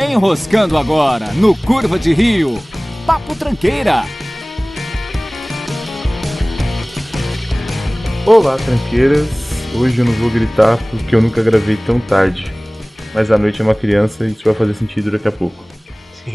Enroscando agora no Curva de Rio. Papo Tranqueira. Olá, tranqueiras. Hoje eu não vou gritar porque eu nunca gravei tão tarde. Mas a noite é uma criança e isso vai fazer sentido daqui a pouco.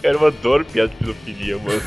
Cara, eu adoro piada de pedofilia, mano.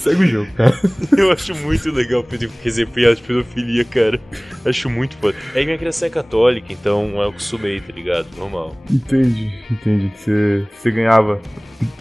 Segue o jogo, cara. Eu acho muito legal fazer piada de pedofilia, cara. Acho muito foda. É que minha criança é católica, então eu acostumei, tá ligado? Normal. Entendi, entendi. Que você, você ganhava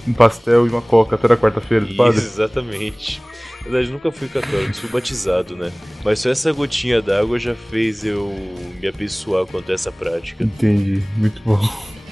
um pastel e uma coca toda quarta-feira do padre. exatamente. Na verdade, nunca fui católico, fui batizado, né? Mas só essa gotinha d'água já fez eu me apessoar quanto a essa prática. Entendi, muito bom.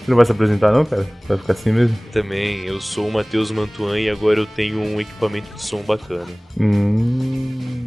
Você não vai se apresentar não, cara? Vai ficar assim mesmo? Também, eu sou o Matheus Mantuan e agora eu tenho um equipamento de som bacana. Hum...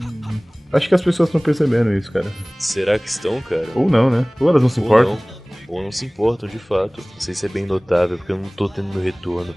Acho que as pessoas estão percebendo isso, cara. Será que estão, cara? Ou não, né? Ou elas não se Ou importam. não. Ou não se importam, de fato. Não sei se é bem notável, porque eu não tô tendo meu retorno.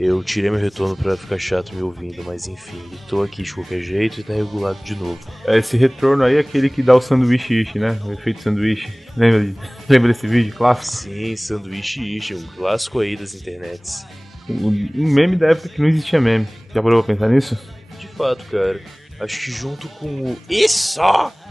Eu tirei meu retorno pra ficar chato me ouvindo, mas enfim, tô aqui de qualquer jeito e tá regulado de novo. Esse retorno aí é aquele que dá o sanduíche né? O efeito sanduíche. Lembra, lembra desse vídeo clássico? Sim, sanduíche ishi, um clássico aí das internets. Um um meme da época que não existia meme. Já parou pra pensar nisso? De fato, cara. Acho que junto com o Isso!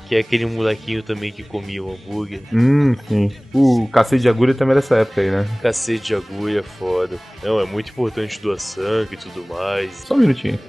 Que é aquele molequinho também que comia o hambúrguer. Hum, sim. O cacete de agulha também era dessa época aí, né? Cacete de agulha, foda. Não, é muito importante doar sangue e tudo mais. Só um minutinho.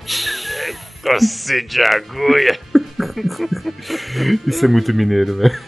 Cacete de agulha! Isso é muito mineiro, velho.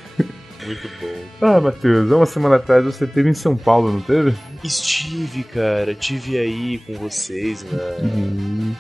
Muito bom. Ah, Matheus, há uma semana atrás você teve em São Paulo, não teve? Estive, cara, tive aí com vocês na Uhum.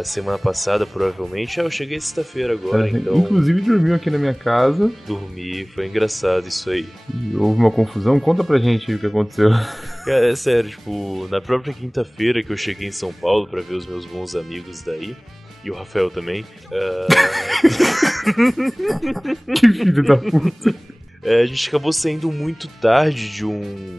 a semana passada, provavelmente. Ah, eu cheguei sexta-feira agora, É, então Inclusive dormiu aqui na minha casa dormi. Foi engraçado isso aí. e houve uma confusão. Conta pra gente o que aconteceu. Cara, é sério, tipo, na própria quinta-feira que eu cheguei em São Paulo pra ver os meus bons amigos daí. E o Rafael também. ah, que filho da puta. É, a gente acabou saindo muito tarde de um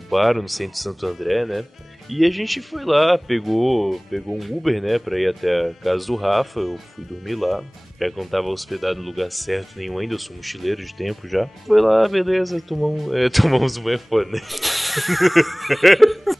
bar no centro de Santo André, né? E a gente foi lá, pegou, pegou um Uber, né, pra ir até a casa do Rafa. Eu fui dormir lá. Já que eu não tava hospedado no lugar certo nenhum ainda, eu sou mochileiro de tempo já. Foi lá, beleza, tomamos, é, tomamos um banho né?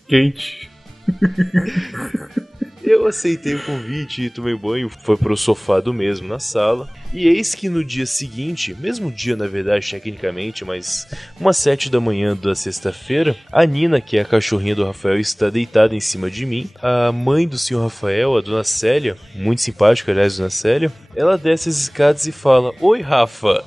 Quente. Eu aceitei o convite e tomei banho, foi pro sofá do mesmo na sala. E eis que no dia seguinte, mesmo dia na verdade, tecnicamente, mas umas sete da manhã da sexta-feira, a Nina, que é a cachorrinha do Rafael, está deitada em cima de mim. A mãe do senhor Rafael, a dona Célia, muito simpática, aliás, dona Célia, ela desce as escadas e fala: Oi, Rafa.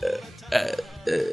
É, é,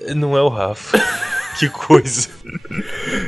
é, não é o Rafa. que coisa.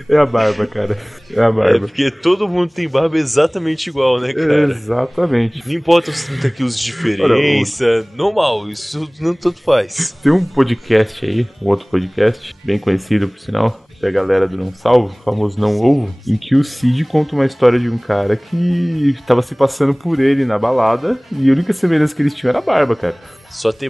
É a barba, cara. É a É barba. porque todo mundo tem barba exatamente igual, né, cara? Exatamente. Não importa os 30 quilos de diferença, normal, isso não tanto faz. Tem um podcast aí, um outro podcast, bem conhecido por sinal, da galera do Não Salvo, o famoso Não Ovo, em que o Cid conta uma história de um cara que tava se passando por ele na balada e a única semelhança que eles tinham era a barba, cara. Só ter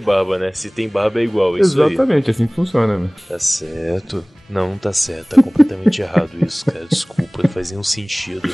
barba, né? Se tem barba é igual, é isso aí. Exatamente, assim que funciona, né? Tá certo. Não, tá certo, tá completamente errado isso, cara. Desculpa, não faz nenhum sentido.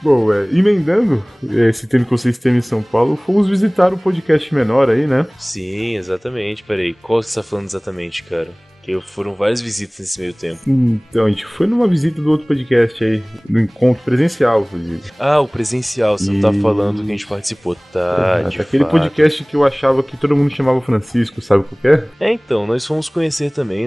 Bom, é, emendando esse tema que vocês têm em São Paulo, fomos visitar o podcast menor aí, né? Sim, exatamente. Peraí, qual que você tá falando exatamente, cara? Que foram várias visitas nesse meio tempo. Então, a gente foi numa visita do outro podcast aí, no encontro presencial, inclusive. Ah, o presencial, você não tá E- falando que a gente participou. Tá, Aquele fato. podcast que eu achava que todo mundo chamava Francisco, sabe qual que é? É, então, nós fomos conhecer também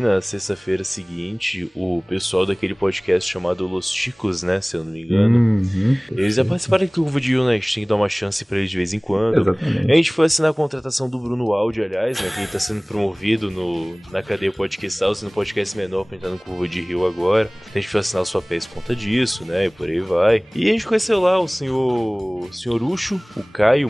na sexta-feira seguinte o pessoal daquele podcast chamado Los Chicos, né? Se eu não me engano. Uhum, Eles já participaram do Curva de Rio, né? A gente tem que dar uma chance pra eles de vez em quando. Exatamente. A gente foi assinar a contratação do Bruno Aldi, aliás, né? Que ele tá sendo promovido no, na cadeia podcastal, sendo podcast menor pra entrar no Curva de Rio agora. A gente foi assinar papéis por conta disso, né? E por aí vai. E a gente conheceu lá o senhor, o senhor Ucho, o Caio,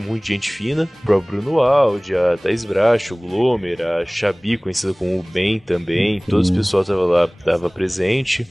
muito gente fina, o próprio Bruno Aldi, a Thaís Bracho, o Glomer, a Xabi, conhecida como o Ben também. Todo esse pessoal tava lá, tava presente.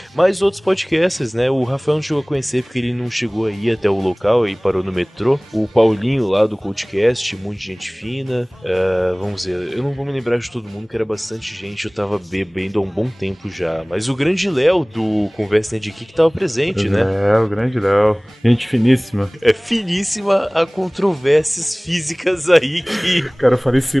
Mas outros podcasters, né? O Rafael não chegou a conhecer porque ele não chegou aí até o local e parou no metrô. O Paulinho lá do Coldcast, muita gente fina. Ah, vamos ver, eu não vou me lembrar de todo mundo, que era bastante gente. Eu tava bebendo há um bom tempo já. Mas o grande Léo do Conversa de Geek tava presente, né? É, o grande Léo. Gente finíssima. É finíssima a controvérsias físicas aí que. Cara, eu falei sem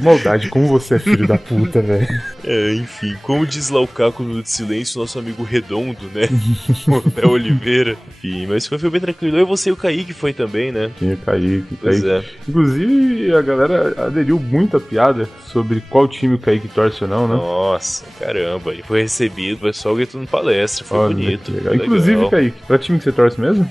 maldade. Como você é filho da puta, velho. É, enfim, como diz lá o Caco no de Silêncio, nosso amigo redondo, né? o Léo Oliveira. Enfim, mas foi, foi bem tranquilo. Eu, você e o Kaique foi também, né? Tinha Kaique. Pois Kaique. é. Inclusive, a galera aderiu muito à piada sobre qual time o Kaique torce ou não, né? Nossa, caramba. Ele foi recebido, o pessoal gritando palestra, foi Olha, bonito. que legal. foi Inclusive, legal. Kaique, pra time que você torce mesmo?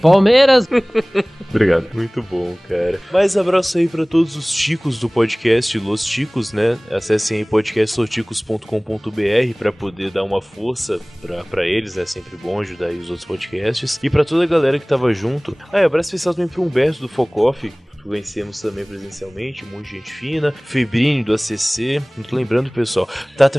Palmeiras! Obrigado. Muito bom, cara. Mais abraço aí pra todos os ticos do podcast Los Ticos, né? Acessem aí podcastlosticos.com.br pra poder dar uma força pra, pra eles, é sempre bom ajudar aí os outros podcasts. E pra toda a galera que tava junto. Ah, e abraço especial também pro Humberto do Focoff. Que Conhecemos também presencialmente, um monte de gente fina. Febrini do ACC, não tô lembrando, pessoal. Tata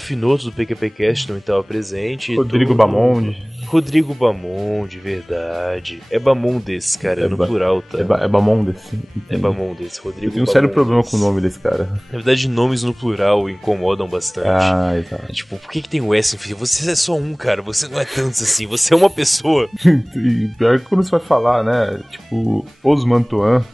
Finoto do PQPcast também estava presente. Rodrigo Todo- Bamonde. Rodrigo Bamonde, verdade. É Bamondes, cara, É no ba- plural, tá? É, ba é Bamondes. sim. É Bamondes, Rodrigo Eu tenho um sério problema com o nome desse cara. Na verdade, nomes no plural incomodam bastante. Ah, exato. Tipo, por que, que tem o S no? Você é só um, cara. Você não é tantos assim. Você é uma pessoa. E pior que quando você vai falar, né? Tipo, os Mantuan,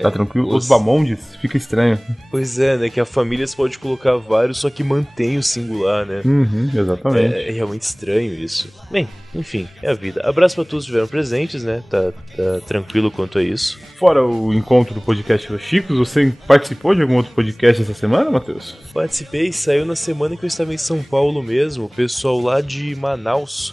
tá tranquilo? Os, os- Bamondes, fica estranho. Pois é, né? Que a família você pode colocar vários, só que mantém o singular, né? Uhum, exatamente. É, é realmente estranho isso. Bem, enfim, é a vida. Abraço pra todos que estiveram presentes, né? Tá, tá tranquilo quanto a isso. Fora o encontro do podcast Los Chicos, você participou de algum outro podcast essa semana, Matheus? Participei, saiu na semana que eu estava em São Paulo mesmo. O pessoal lá de Manaus, o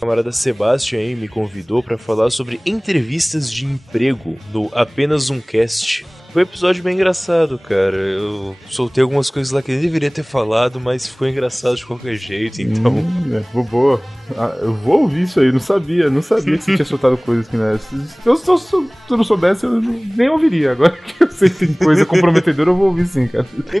camarada Sebastian aí, me convidou para falar sobre entrevistas de emprego do Apenas Um Cast. Foi um episódio bem engraçado, cara. Eu soltei algumas coisas lá que nem deveria ter falado, mas ficou engraçado de qualquer jeito, então. Hum, é, boa, boa. Ah, eu vou ouvir isso aí, não sabia, não sabia que você tinha soltado coisas que não era. Se eu, se eu- se eu não soubesse, eu nem ouviria. Agora que eu sei que tem coisa comprometedora, eu vou ouvir sim, cara. bem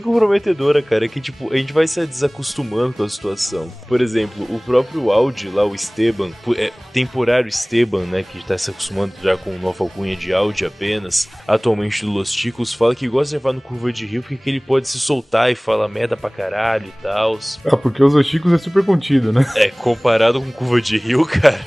comprometedora, cara, é que tipo, a gente vai se desacostumando com a situação. Por exemplo, o próprio Audi lá, o Esteban, é, temporário Esteban, né, que tá se acostumando já com nova alcunha de Audi apenas, atualmente do Los Ticos, fala que gosta de levar no Curva de Rio porque que ele pode se soltar e falar merda pra caralho e tal. Ah, porque os Chicos é super contido, né? É, comparado com Curva de Rio, cara.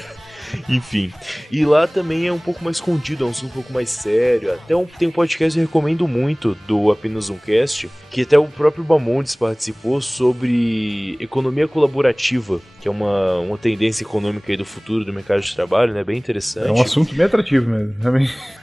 Enfim. E lá também é um pouco mais escondido, é um assunto um pouco mais sério. Até um, tem um podcast que eu recomendo muito, do Apenas Um Cast, que até o próprio Bamondes participou sobre economia colaborativa, que é uma, uma tendência econômica aí do futuro do mercado de trabalho, né? Bem interessante. É um assunto bem atrativo mesmo.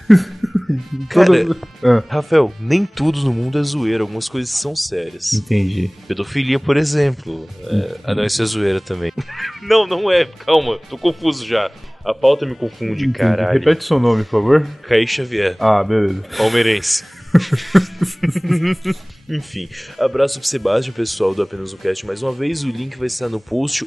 Cara, Ah, Rafael, nem tudo no mundo é zoeira, algumas coisas são sérias. entendi. Pedofilia, por exemplo. É... Ah, não, isso é zoeira também. não, não é. Calma, tô confuso já. A pauta me confunde, Entendi. caralho. Repete seu nome, por favor. Kaique Xavier, Ah, beleza. palmeirense. Enfim, abraço pro Sebastião, pessoal do Apenas um Cast mais uma vez. O link vai estar no post.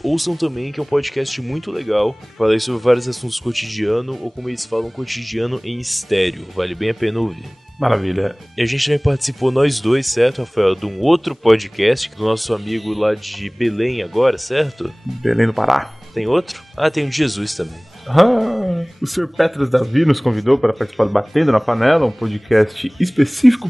Ouçam também, que é um podcast muito legal. Falei sobre vários assuntos cotidiano, ou como eles falam, cotidiano em estéreo. Vale bem a pena ouvir. Maravilha. E a gente também participou, nós dois, certo, Rafael? De um outro podcast do nosso amigo lá de Belém agora, certo? Belém do Pará. Tem outro? Ah, tem o de Jesus também. Ah, o Sr. Petros Davi nos convidou para participar do Batendo na Panela, um podcast específico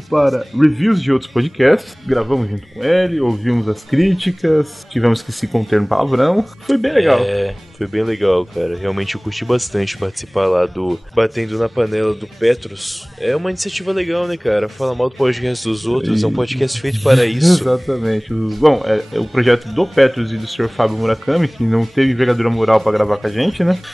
para reviews de outros podcasts. Gravamos junto com ele, ouvimos as críticas, tivemos que se conter no palavrão. Foi bem legal. É, foi bem legal, cara. Realmente eu curti bastante participar lá do Batendo na Panela do Petros. É uma iniciativa legal, né, cara? Fala mal do podcast dos outros, é um podcast feito para isso. Exatamente. Bom, é, é o projeto do Petros e do Sr. Fábio Murakami, que não teve envergadura moral para gravar com a gente, né?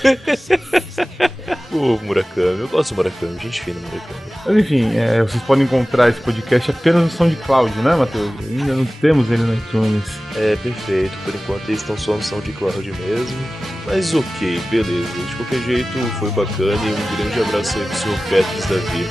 Pô, Murakami, eu gosto do Murakami, gente fina, Murakami. Mas enfim, é, vocês podem encontrar esse podcast apenas no SoundCloud, né, Matheus? Ainda não temos ele no iTunes. É, perfeito. Por enquanto eles estão só no SoundCloud mesmo. Mas ok, beleza. De qualquer jeito, foi bacana e um grande abraço aí pro seu Petros Davi.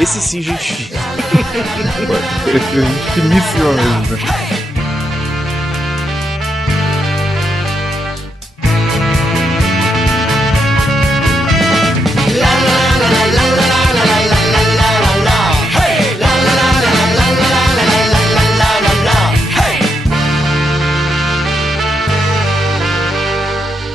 Esse sim, gente fina. Esse é gente finíssima mesmo, né?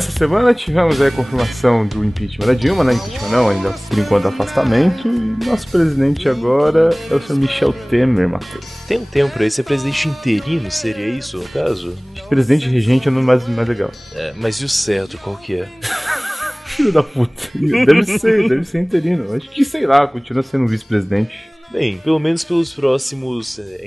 Essa semana tivemos a confirmação do impeachment da Dilma, né? Impeachment não, ainda por enquanto afastamento. E nosso presidente agora é o senhor Michel Temer, Matheus. Tem um tempo pra ele ser presidente interino, seria isso no caso? Presidente regente é o nome mais, mais legal. É, mas e o certo, qual que é? Filho da puta. Deve ser, deve ser interino. Acho que, sei lá, continua sendo vice-presidente. Bem, pelo menos pelos próximos. é, A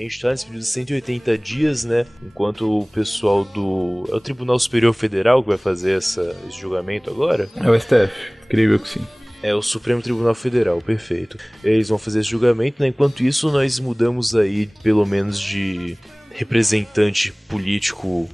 gente tá nesse período de 180 dias, né? Enquanto o pessoal do. É o Tribunal Superior Federal que vai fazer essa, esse julgamento agora? É o STF, eu que sim. É o Supremo Tribunal Federal, perfeito. Eles vão fazer esse julgamento, né? Enquanto isso, nós mudamos aí, pelo menos, de representante político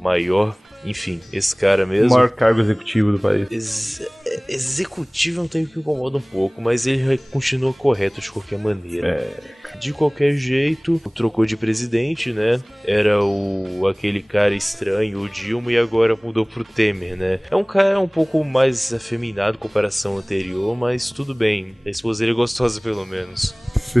maior. Enfim, esse cara O mesmo. maior cargo executivo do país. Ex executivo é um termo que incomoda um pouco, mas ele continua correto de qualquer maneira. É. De qualquer jeito, trocou de presidente, né? Era o aquele cara estranho, o Dilma, e agora mudou pro Temer, né? É um cara um pouco mais afeminado em comparação anterior, mas tudo bem. A esposa dele é gostosa, pelo menos. Você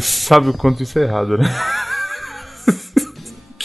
sabe o quanto isso é errado, né?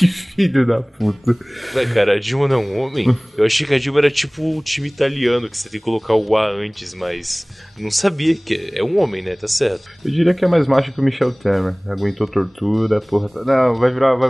que filho da puta. Ué, cara, a Dilma não é um homem? Eu achei que a Dilma era tipo o time italiano, que você tem que colocar o A antes, mas não sabia que é um homem, né? Tá certo. Eu diria que é mais macho que o Michel Temer. Aguentou tortura, porra. tá- Não, vai virar. Vai,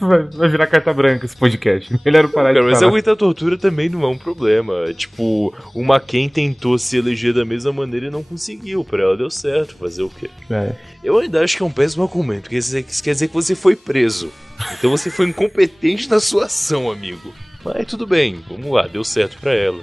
vai, vai virar carta branca esse podcast. Melhor parar Cara, de mas falar. aguentar tortura também não é um problema. Tipo, o McCain tentou se eleger da mesma maneira e não conseguiu. Pra ela deu certo. Fazer o quê? É. Eu ainda acho que é um péssimo argumento, porque isso quer dizer que você foi preso. Então você foi incompetente na sua ação, amigo. Mas tudo bem, vamos lá, deu certo pra ela.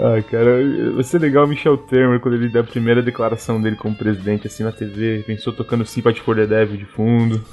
Ai, cara, vai ser legal o Michel Temer quando ele der a primeira declaração dele como presidente assim na TV. Pensou tocando Sympathy for the Devil de fundo.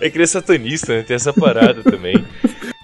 É que ele é satanista, né? Tem essa parada também.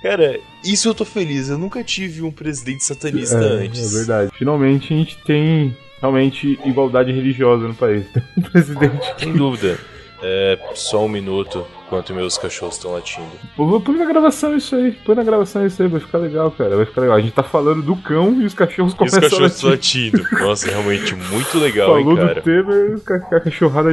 Cara, isso eu tô feliz. Eu nunca tive um presidente satanista é, antes. é verdade. Finalmente a gente tem realmente igualdade religiosa no país. Um presidente. Sem dúvida. É, só um minuto, enquanto meus cachorros estão latindo. Põe na gravação isso aí, põe na gravação isso aí, vai ficar legal, cara. Vai ficar legal. A gente tá falando do cão e os cachorros E os começam a cachorros latir. latindo. Nossa, é realmente muito legal, Falou hein, do cara. Temer, ca- a cachorrada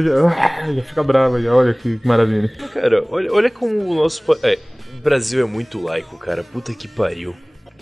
já, ah, já fica brava, já. Olha que, que maravilha. Cara, olha, olha como o nosso. É, o Brasil é muito laico, cara. Puta que pariu.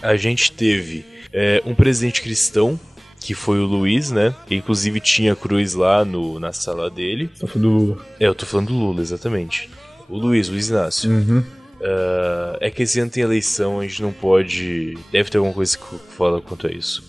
A gente teve é, um presidente cristão, que foi o Luiz, né? Inclusive tinha cruz lá no, na sala dele. Só foi do Lula. É, eu tô falando do Lula, exatamente. O Luiz, Luiz Inácio. Uhum. Ah, é que esse ano tem eleição, a gente não pode. Deve ter alguma coisa que fala quanto a isso.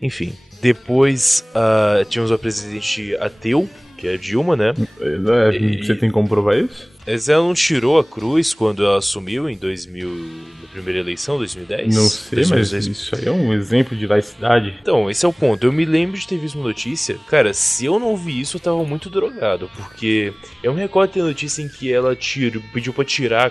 Enfim, depois ah, tínhamos o presidente ateu, que é a Dilma, né? É, E- Você tem como provar isso? Mas ela não tirou a cruz quando ela assumiu em 2000, na primeira eleição, 2010? Não sei, mas 2010. isso aí é um exemplo de laicidade. Então, esse é o ponto. Eu me lembro de ter visto uma notícia. Cara, se eu não vi isso, eu tava muito drogado. Porque eu me recordo de ter notícia em que ela tirou, pediu pra tirar a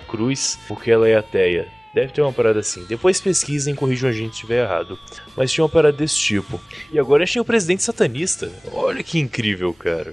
cruz porque ela é ateia. Deve ter uma parada assim. Depois pesquisem e corrijam a gente se estiver errado. Mas tinha uma parada desse tipo. E agora achei o presidente satanista. Olha que incrível, cara.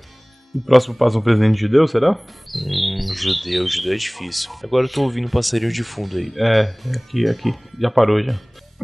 O próximo passo é um presidente judeu, será? Hum, judeu, judeu é difícil. Agora eu tô ouvindo um passarinho de fundo aí. É, é aqui, é aqui. Já parou já.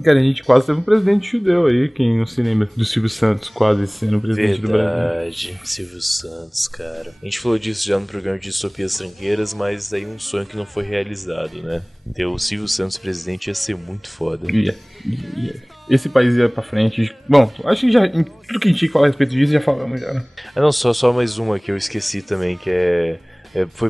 Cara, a gente quase teve um presidente judeu aí, quem não se lembra do Silvio Santos quase sendo presidente do Brasil. Verdade, Silvio Santos, cara. A gente falou disso já no programa de Distopias Tranqueiras, mas aí um sonho que não foi realizado, né? Ter o Silvio Santos presidente ia ser muito foda. Ia, ia, ia. Esse país ia pra frente. Bom, acho que já. Em tudo que a gente tinha que falar a respeito disso já falamos já. né? Ah, não, só, só mais uma que eu esqueci também, que é, é- Foi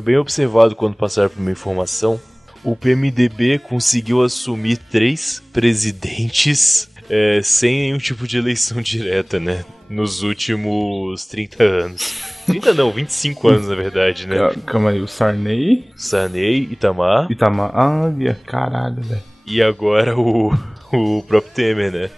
bem observado quando passaram por uma informação. O PMDB conseguiu assumir três presidentes é, sem nenhum tipo de eleição direta, né? Nos últimos 30 anos. 30 não, 25 anos na verdade, né? Ca- Calma aí, o Sarney, Sarney, Itamar Itamar. Ah, caralho, velho. e agora o, o próprio Temer, né?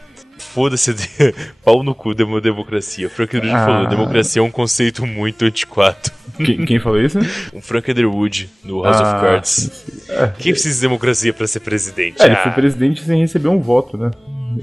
Foda-se, pau no cu da democracia. O Frank Underwood Ah. falou, democracia é um conceito muito antiquado. Quem, quem falou isso? Um Frank Underwood, no House of Ah, Cards. sim, sim. É, Quem precisa de democracia pra ser presidente? é, ele Ah. foi presidente sem receber um voto, né?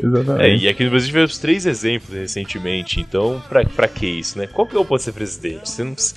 É, Exatamente. e aqui no Brasil tivemos três exemplos recentemente, então pra, pra que isso, né? Qualquer um pode ser presidente. Você não precisa.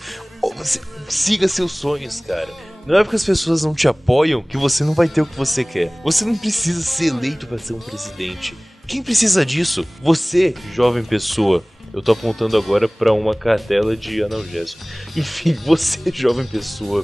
Você siga seus sonhos, cara. Não é porque as pessoas não te apoiam que você não vai ter o que você quer. Você não precisa ser eleito pra ser um presidente. Quem precisa disso? Você, jovem pessoa. Eu tô apontando agora pra uma cartela de analgésico. Enfim, você, jovem pessoa,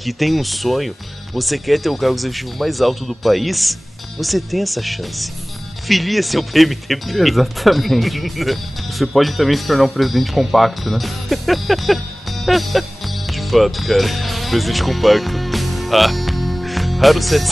que tem um sonho, você quer ter o cargo executivo mais alto do país, você tem essa chance. Filia-se ao PMDB. Exatamente. Você pode também se tornar um presidente compacto, né? De fato, cara. Presidente compacto. Ah, raro set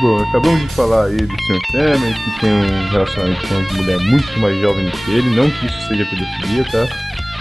Bom, acabamos de falar aí do Sr. Temer, que tem um relacionamento com uma mulher muito mais jovem do que ele, não que isso seja pedofilia, tá?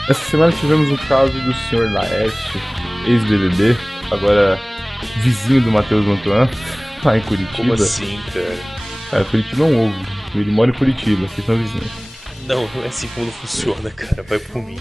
Essa semana tivemos o caso do Sr. Laerte, ex-BBB, agora vizinho do Matheus Mantuan, lá em Curitiba. Como assim, cara? É, Curitiba é um ovo, ele mora em Curitiba, aqui são vizinhos. Não, não é assim como funciona, cara. Vai por mim.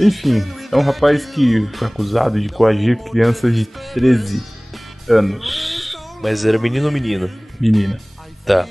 Enfim, é um rapaz que foi acusado de coagir crianças de 13 anos. Mas era menino ou menina? Menina. Tá.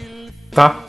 Tá?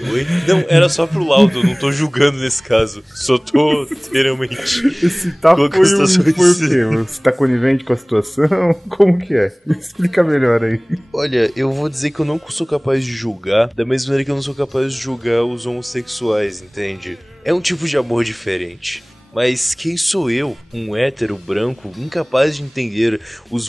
Oi? Não, era só pro laudo, não tô julgando nesse caso. Só tô literalmente. Esse tá foi, Colocando um, foi o quê? Você tá conivente com a situação? Como que é? Explica melhor aí. Olha, eu vou dizer que eu não sou capaz de julgar, da mesma maneira que eu não sou capaz de julgar os homossexuais, entende? É um tipo de amor diferente. Mas quem sou eu, um hétero branco, incapaz de entender os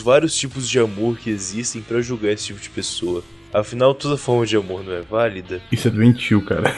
vários tipos de amor que existem pra julgar esse tipo de pessoa? Afinal, toda forma de amor não é válida? Isso é doentio, cara.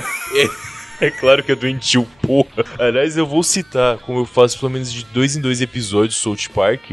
É claro que é doentio, porra. Aliás, eu vou citar, como eu faço pelo menos de dois em dois episódios do South Park,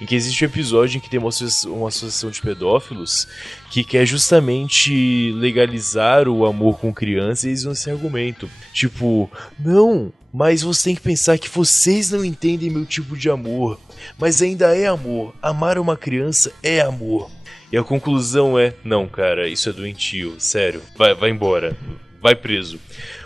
em que existe um episódio em que tem uma associação, uma associação de pedófilos que quer justamente legalizar o amor com crianças e eles usam esse argumento. Tipo, não, mas você tem que pensar que vocês não entendem meu tipo de amor. Mas ainda é amor. Amar uma criança é amor. E a conclusão é: não, cara, isso é doentio, sério. Vai, vai embora. Vai preso.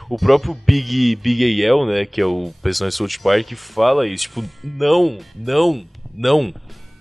O próprio Big, Big AL, né, que é o personagem South Park, fala isso. Tipo, não, não, não.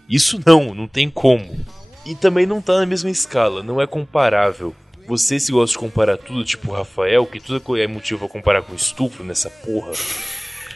Isso não, não tem como. E também não tá na mesma escala, não é comparável. Você se gosta de comparar tudo, tipo o Rafael, que tudo é motivo pra comparar com estupro nessa porra.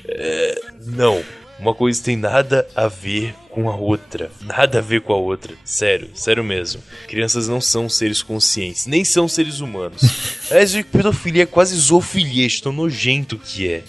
É, não. Uma coisa tem nada a ver com a outra. Nada a ver com a outra. Sério, sério mesmo. Crianças não são seres conscientes, nem são seres humanos. Aliás, pedofilia é quase zoofilia, tão nojento que é.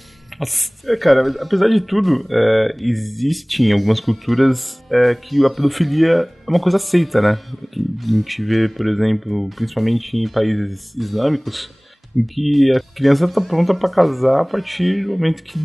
É, cara, apesar de tudo, é, existe em algumas culturas é, que a pedofilia é uma coisa aceita, né? A gente vê, por exemplo, principalmente em países islâmicos, em que a criança tá pronta pra casar a partir do momento que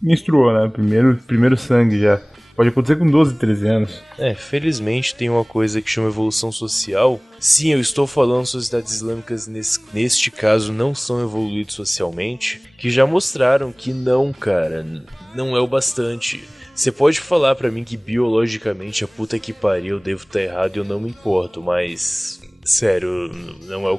menstruou, né? Primeiro, primeiro sangue já. Pode acontecer com 12, 13 anos. É, felizmente tem uma coisa que chama evolução social. Sim, eu estou falando sociedades islâmicas nesse, neste caso não são evoluídas socialmente, que já mostraram que não, cara, não é o bastante. Você pode falar pra mim que biologicamente a puta que pariu eu devo estar errado e eu não me importo, mas sério, não é o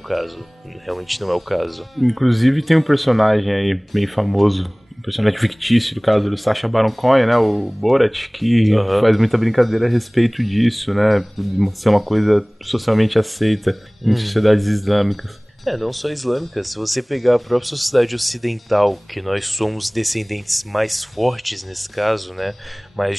caso. Realmente não é o caso. Inclusive tem um personagem aí bem famoso, personagem fictício, no caso do Sacha Baron Cohen, né, o Borat, que Aham. faz muita brincadeira a respeito disso, né, de ser uma coisa socialmente aceita em sociedades islâmicas. É, não só islâmica. Se você pegar a própria sociedade ocidental, que nós somos descendentes mais fortes nesse caso, né? Mais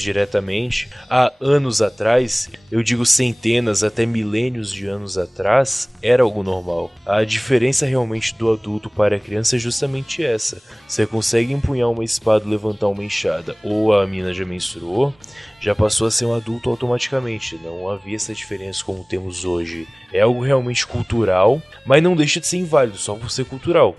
diretamente, há anos atrás, eu digo centenas até milênios de anos atrás, era algo normal. A diferença realmente do adulto para a criança é justamente essa. Você consegue empunhar uma espada levantar uma enxada, ou a mina já menstruou, já passou a ser um adulto automaticamente. Não havia essa diferença como temos hoje. É algo realmente cultural, mas não deixa de ser inválido só por ser cultural.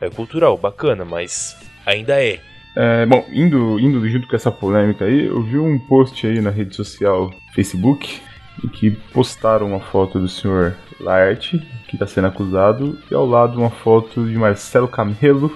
É cultural, bacana, mas ainda é. É, bom, indo, indo junto com essa polêmica aí, eu vi um post aí na rede social Facebook em que postaram uma foto do senhor Laerte, que está sendo acusado, e ao lado uma foto de Marcelo Camelo,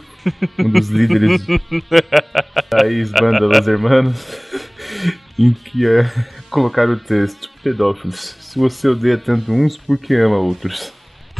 um dos líderes da ex-banda Los Hermanos, em que é, colocaram o texto: Pedófilos, se você odeia tanto uns, por que ama outros?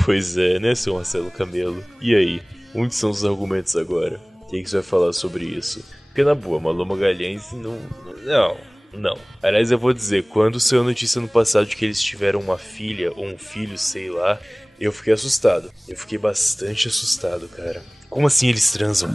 Pois é, né, seu Marcelo Camelo? E aí? Onde são os argumentos agora? O que, que você vai falar sobre isso? Porque na boa, Malu Magalhães não. Não, não. Aliás, eu vou dizer, quando saiu a notícia no passado de que eles tiveram uma filha ou um filho, sei lá, eu fiquei assustado. Eu fiquei bastante assustado, cara. Como assim eles transam?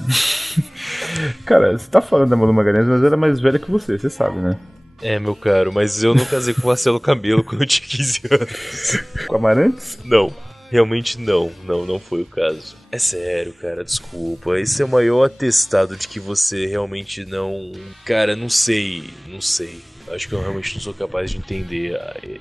Cara, você tá falando da Malu Magalhães, mas ela é mais velha que você, você sabe, né? É, meu caro, mas eu não casei com o Marcelo Camelo quando eu tinha 15 anos. Com Amarantes? Não. Realmente não, não, não foi o caso. É sério, cara, desculpa. Esse é o maior atestado de que você realmente não. Cara, não sei, não sei. Acho que eu realmente não sou capaz de entender. Ah, é,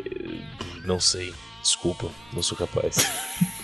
não sei. Desculpa, não sou capaz.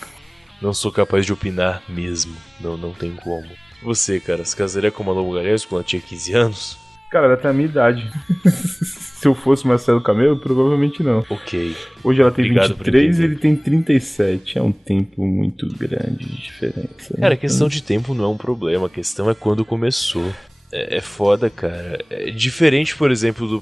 não sou capaz de opinar mesmo. Não, não tem como. Você, cara, se casaria com uma Lobo Galhães quando ela tinha 15 anos? Cara, ela tem a minha idade. Se eu fosse Marcelo Camelo, provavelmente não. Ok. Hoje ela tem Obrigado por 23 e ele tem 37. É um tempo muito grande de diferença. Cara, a questão de tempo não é um problema, a questão é quando começou. É, é foda, cara. É diferente, por exemplo, do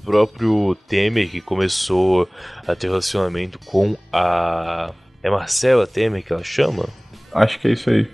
próprio Temer, que começou a ter relacionamento com a. É Marcela Temer que ela chama? Acho que é isso aí.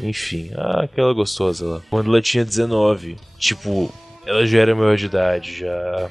Enfim, ah, aquela gostosa lá. Quando ela tinha 19. Tipo, ela já era maior de idade, já.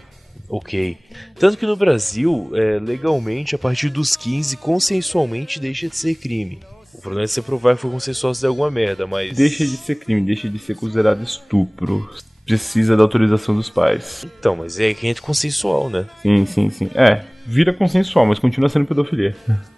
Ok. Tanto que no Brasil, é, legalmente, a partir dos 15, consensualmente deixa de ser crime. O problema é você provar que foi consensual se der alguma merda, mas. Deixa de ser crime, deixa de ser considerado estupro. Precisa da autorização dos pais. Então, mas é que entra consensual, né? Sim, sim, sim. É, vira consensual, mas continua sendo pedofilia.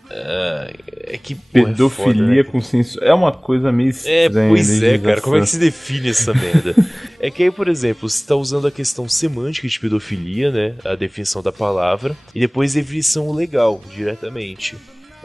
Ah, é que. porra, Pedofilia é, foda, né? consensual. É uma coisa meio É, pois é, cara. Como é que se define essa merda? é que aí, por exemplo, você tá usando a questão semântica de pedofilia, né? A definição da palavra, e depois definição legal, diretamente.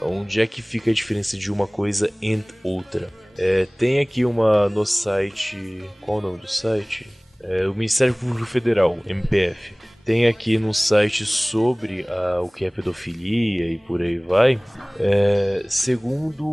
Onde é que fica a diferença de uma coisa e outra? É, tem aqui uma no site. Qual o nome do site? É, o Ministério Público Federal, MPF. Tem aqui no site sobre ah, o que é pedofilia e por aí vai. É, segundo.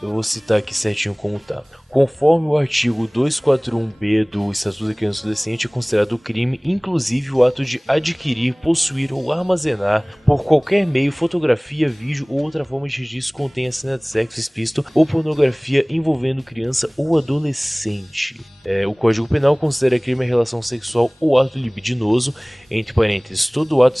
Eu vou citar aqui certinho como tá. Conforme o artigo 241b do Estatuto da Criança e do Adolescente, é considerado crime, inclusive o ato de adquirir, possuir ou armazenar, por qualquer meio, fotografia, vídeo ou outra forma de registro que contenha cena de sexo explícito ou pornografia envolvendo criança ou adolescente. É, o Código Penal considera crime a relação sexual ou ato libidinoso, entre parênteses, todo ato de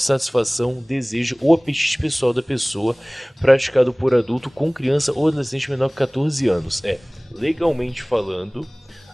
satisfação, desejo ou apetite pessoal da pessoa praticado por adulto com criança ou adolescente menor que 14 anos. É, legalmente falando,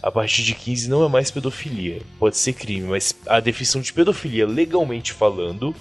a partir de 15 não é mais pedofilia. Pode ser crime, mas a definição de pedofilia, legalmente falando,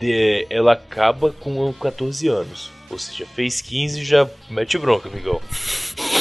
de- ela acaba com 14 anos. Ou seja, fez 15 já mete bronca, amigão.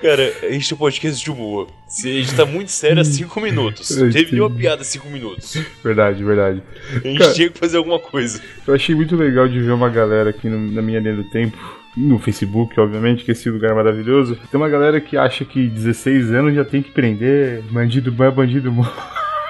Cara, a gente tem um podcast de humor. Se a gente tá muito sério há 5 minutos. Teve nenhuma piada 5 minutos. Verdade, verdade. A gente Cara- tinha que fazer alguma coisa. Eu achei muito legal de ver uma galera aqui no- na minha linha do tempo, no Facebook, obviamente, que esse lugar é maravilhoso. Tem uma galera que acha que 16 anos já tem que prender, bandido bom é bandido morto.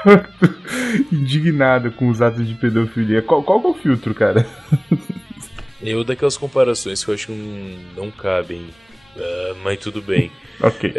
Indignado com os atos de pedofilia. Qual, qual que é o filtro, cara? Eu daquelas comparações que eu acho que não, não cabem. Ah, mas tudo bem. Ok.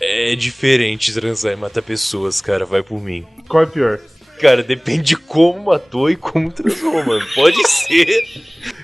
É diferente transar e matar pessoas, cara. Vai por mim. Qual é pior? Cara, depende de como matou e como transou, mano. Pode ser.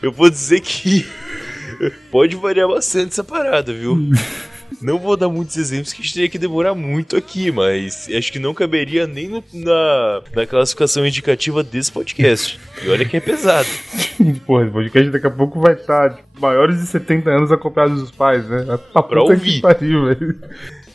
Eu vou dizer que. Pode variar bastante essa parada, viu? Não vou dar muitos exemplos que a gente teria que demorar muito aqui, mas acho que não caberia nem no- na, na classificação indicativa desse podcast. E olha que é pesado. Porra, esse podcast daqui a pouco vai estar tipo, maiores de 70 anos acompanhados dos pais, né? A puta que ouvir. pariu, velho.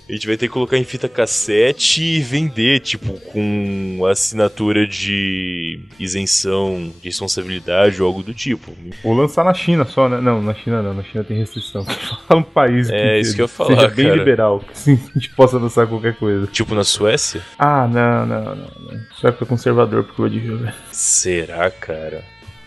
A gente vai ter que colocar em fita cassete e vender, tipo, com assinatura de isenção de responsabilidade ou algo do tipo. Ou lançar na China só, né? Não, na China não, na China tem restrição. Fala um país É, que isso que eu ia seja falar, bem cara. liberal, que sim, a gente possa lançar qualquer coisa. Tipo na Suécia? Ah, não, não, não. não. Vai ficar conservador pro de velho. Será, cara?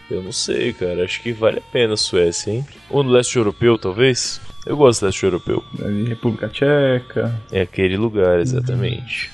Eu não sei, cara. Acho que vale a pena a Suécia, hein? Ou no leste europeu, talvez? Eu gosto do leste europeu. Ali, República Tcheca. É aquele lugar, exatamente.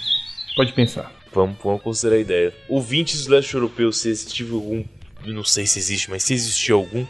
Pode pensar. Vamos, vamos considerar a ideia. Ouvintes do leste europeu, se existe algum. Não sei se existe, mas se existir algum,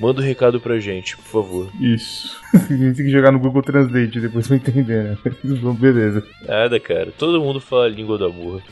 manda um recado pra gente, por favor. Isso. a gente tem que jogar no Google Translate depois pra entender, né? Bom, Beleza. Nada, cara. Todo mundo fala a língua da burra.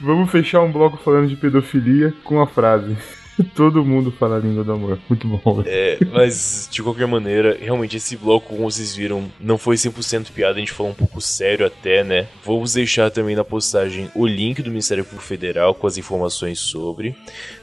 Vamos fechar um bloco falando de pedofilia com a frase. Todo mundo fala a língua do amor. Muito bom. É, mas de qualquer maneira, realmente esse bloco, como vocês viram, não foi 100% piada, a gente falou um pouco sério até, né? Vamos deixar também na postagem o link do Ministério Público Federal com as informações sobre.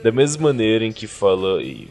Da mesma maneira em que fala, e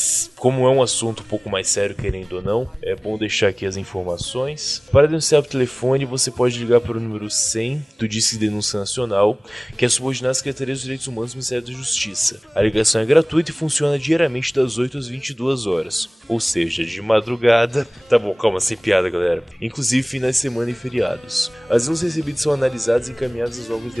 como é um assunto um pouco mais sério, querendo ou não, é bom deixar aqui as informações. Para denunciar o telefone, você pode ligar para o número 100 do Disque Denúncia Nacional, que é subordinado à Secretaria dos Direitos Humanos do Ministério da Justiça. A ligação é gratuita e funciona diariamente das 8 às 22 horas, ou seja, de madrugada. Tá bom, calma, sem piada, galera. Inclusive finais de semana e feriados. As denúncias recebidas são analisadas e encaminhadas aos órgãos de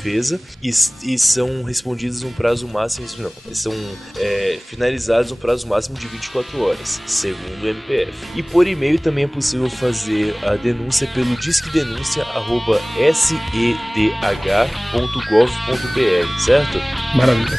defesa e, e são respondidas no prazo máximo. Não, são é, finalizadas no prazo máximo de 24 horas, segundo o MPF. E por e-mail também é possível fazer a denúncia pelo disquedenuncia.sedh.gov.br, certo? Maravilha.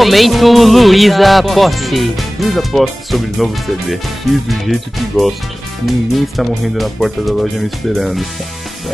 Momento Luísa Posse. Luísa Posse sobre novo CD. Fiz do jeito que gosto. Ninguém está morrendo na porta da loja me esperando.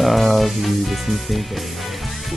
Ah, Luísa, assim tem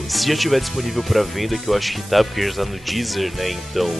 Se já tiver disponível para venda, que eu acho que tá, porque já tá no Deezer, né? Então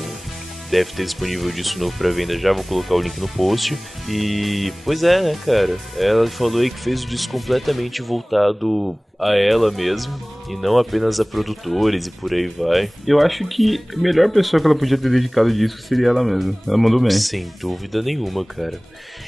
deve ter disponível disso novo para venda já, vou colocar o link no post. E pois é, né, cara? Ela falou aí que fez o disco completamente voltado a ela mesmo e não apenas a produtores e por aí vai. Eu acho que a melhor pessoa que ela podia ter dedicado o disco seria ela mesma. Ela mandou bem. Sem dúvida nenhuma, cara.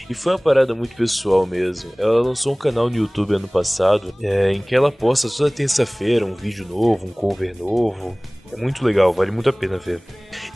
E foi uma parada muito pessoal mesmo. Ela lançou um canal no YouTube ano passado é, em que ela posta toda terça-feira um vídeo novo, um cover novo. É muito legal, vale muito a pena ver.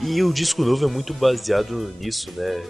E o disco novo é muito baseado nisso, né?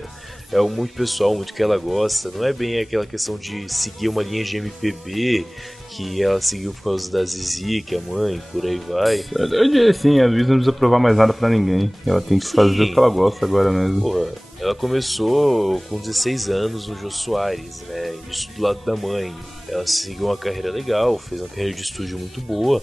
é muito pessoal, muito que ela gosta. Não é bem aquela questão de seguir uma linha de MPB que ela seguiu por causa da Zizi, que é a mãe, por aí vai. Verdade é sim, a Luísa não precisa provar mais nada para ninguém. Ela tem que sim. fazer o que ela gosta agora mesmo. Porra, ela começou com 16 anos no Jô Soares, né? Isso do lado da mãe. Ela seguiu uma carreira legal, fez uma carreira de estúdio muito boa.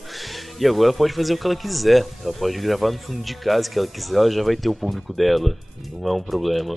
E agora ela pode fazer o que ela quiser. Ela pode gravar no fundo de casa que ela quiser, ela já vai ter o público dela. Não é um problema.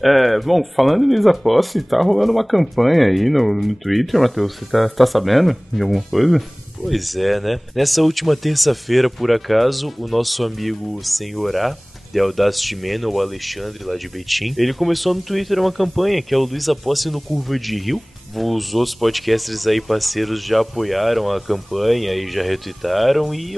É, bom, falando em Luísa Posse, tá rolando uma campanha aí no, no Twitter, Matheus. Você tá, tá sabendo de alguma coisa? Pois é, né? Nessa última terça-feira, por acaso, o nosso amigo Senhorá, The Audacity Man, o Alexandre lá de Betim, ele começou no Twitter uma campanha que é o Luísa Posse no Curva de Rio. Os outros podcasters aí parceiros já apoiaram a campanha e já retweetaram e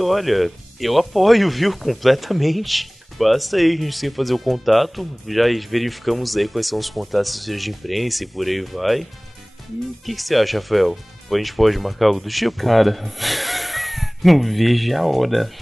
olha, eu apoio, viu, completamente. Basta aí a gente sempre fazer o contato, já verificamos aí quais são os contatos de imprensa e por aí vai. E o que, que, você acha, Rafael? A gente pode marcar algo do tipo? Cara, não vejo a hora.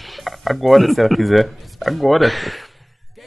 Agora, se ela quiser. Agora.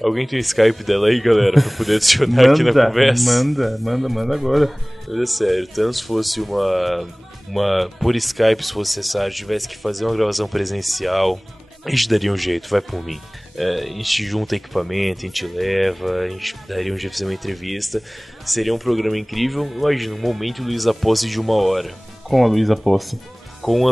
Alguém tem o Skype dela aí, galera, pra poder adicionar manda, aqui na conversa? Manda, manda, manda agora. Mas é sério, tanto se fosse uma. uma por Skype, se fosse necessário, tivesse que fazer uma gravação presencial, a gente daria um jeito, vai por mim. É, a gente junta equipamento, a gente leva, a gente daria um jeito de fazer uma entrevista. Seria um programa incrível. Imagina, um momento Luísa Posse de uma hora. Com a Luísa Posse. Com a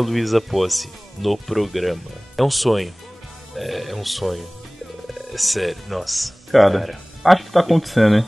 Luísa Posse no programa. É um sonho. É, é um sonho. É, sério, nossa. Cara, cara, acho que tá acontecendo, hein?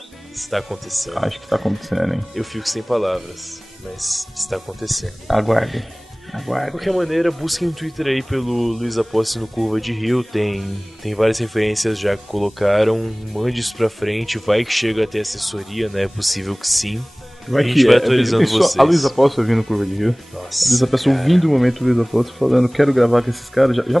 Está acontecendo. Acho que tá acontecendo, hein? Eu fico sem palavras, mas está acontecendo. Aguarde. Aguarde. De qualquer maneira, busquem no Twitter aí pelo Luiz Aposte no Curva de Rio. Tem, tem várias referências já que colocaram. Mande isso pra frente, vai que chega até assessoria, né? É possível que sim. Vai a gente que vai é. atualizando é, vocês. A Luísa Posse ouvindo Curva de Rio. Nossa. A Luísa Posse ouvindo o momento Luísa Posse falando, quero gravar com esses caras. Já, já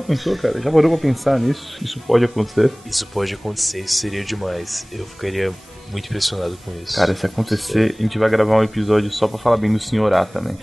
pensou, cara? Já parou pra pensar nisso? Isso pode acontecer? Isso pode acontecer, isso seria demais. Eu ficaria muito impressionado com isso. Cara, se acontecer, a gente vai gravar um episódio só pra falar bem do Senhor A também.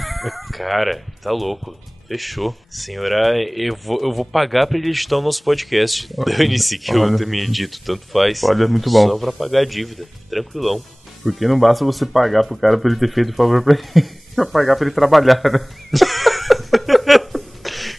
Cara, tá louco. Fechou. Senhora, eu vou, eu vou pagar pra ele editar o nosso podcast. Dane-se que olha, eu me edito, tanto faz. Olha, muito bom. Só pra pagar a dívida. Tranquilão. Porque não basta você pagar pro cara pra ele ter feito o favor pra ele. pra pagar pra ele trabalhar, né?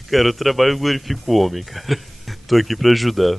cara, eu trabalho glorifico o homem, cara. Tô aqui pra ajudar.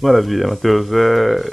Maravilha, Matheus. É...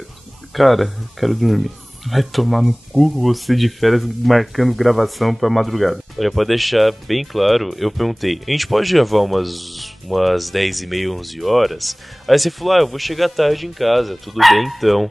Cara, quero dormir. Vai tomar no cu você de férias marcando gravação pra madrugada. Olha, pra deixar bem claro, eu perguntei, a gente pode gravar umas, umas 10 e meia, 11 horas? Aí você falou, ah, eu vou chegar tarde em casa, tudo bem então.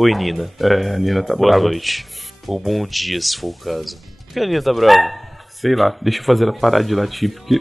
Oi, Nina. É, a Nina tá Boa brava. noite. Ou bom dia, se for o caso. Por que a Nina tá brava? Sei lá, deixa eu fazer ela parar de latir, porque.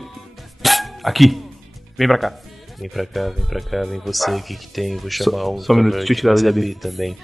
Aqui! Vem pra cá. Vem pra cá, vem pra cá, vem você, o que que tem? Vou chamar Só- um só um minuto, deixa eu tirar ele também.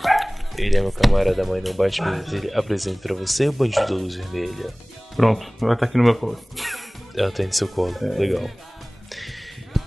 Ele é meu camarada, mãe não bate, mas ele apresenta pra você o bandido da luz vermelha. Pronto, vai estar aqui no meu colo. Ela tá no seu colo, É. legal.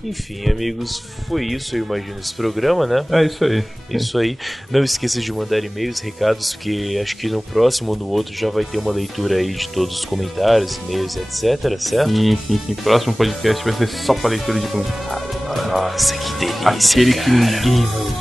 Enfim, amigos, foi isso, eu imagino, esse programa, né? É isso aí. Isso aí. Não esqueça de mandar e-mails, recados, porque acho que no próximo ou no outro já vai ter uma leitura aí de todos os comentários, e-mails, etc, certo? Sim, sim, sim. Próximo podcast vai ser só pra leitura de comentários. Nossa, que delícia, Aquele que cara. ninguém vai ouvir.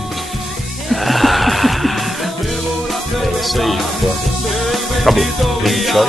É isso aí. Acabou. Bem, tchau.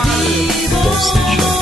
Bom sim, tchau.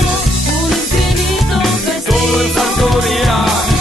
todo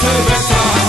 cerveza.